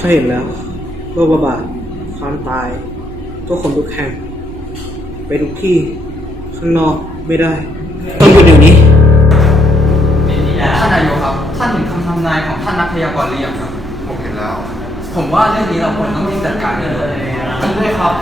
ข้าเห็นแล้วโรคระบาดความตายทุกคนทุกแห่ง ไปทุกที่ข้างนอกไม่ได้ ต้องหยุดเดี๋ยวนี้ท่านนายกครับ ท่านเห็นคำทำนายของท่านนักพยากรณ์หรือยังครับ ผมเห็นแล้ว ผมว่าเรื่องนี้เราควรต้องรีบจัดการเลยจริงด้วยครับ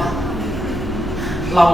เรา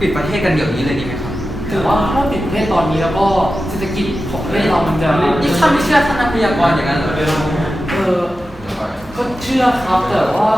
ปิดประเทศกันเดี๋ยวนี้เลยดีไหมครับถือว่าถ้าปิดประเทศตอนนี้แล้วก็เศรษฐกิจของประเทศเรามันจะนี่ท่านไม่เชื่อท่านนักพยากรณ์อย่างนั้นเหรอเออ ก็เชื่อครับแต่ว่า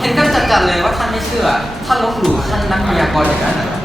เห็นกันจัดๆเลยว่าท่านไม่เชื่อ ท่านลบหลู่ท่านนักพยากรณ์อย่างนั้นเหรอ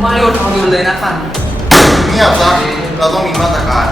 ไม่หยุดหยุดเลยนะท่านเงียบซะเราต้องมีมาตรการ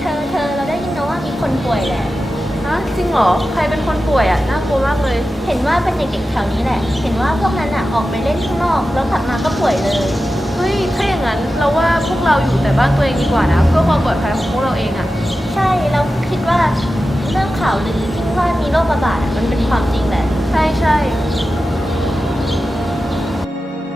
เธอเธอเราได้ยินมาว่ามีคนป่วยแหละฮะจริงเหรอ ใครเป็นคนป่วยอะ น่ากลัวมากเลย เห็นว่าเป็นเด็กๆแถวนี้แหละ เห็นว่าพวกนั้นอะออกไปเล่นข้างนอก แล้วกลับมาก็ป่วยเลย เฮ้ย ถ้าอย่างนั้นเราว่าพวกเราอยู่แต่บ้านตัวเองดีกว่านะ เพื่อความปลอดภัยของพวกเราเองอะ ใช่เราคิดว่าเรื่องข่าวลือที่ว่ามีโรคระบาดอะมันเป็นความจริงแหละ ใช่ใช่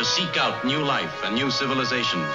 to seek out new life and new civilizations,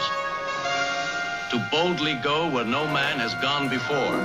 to boldly go where no man has gone before.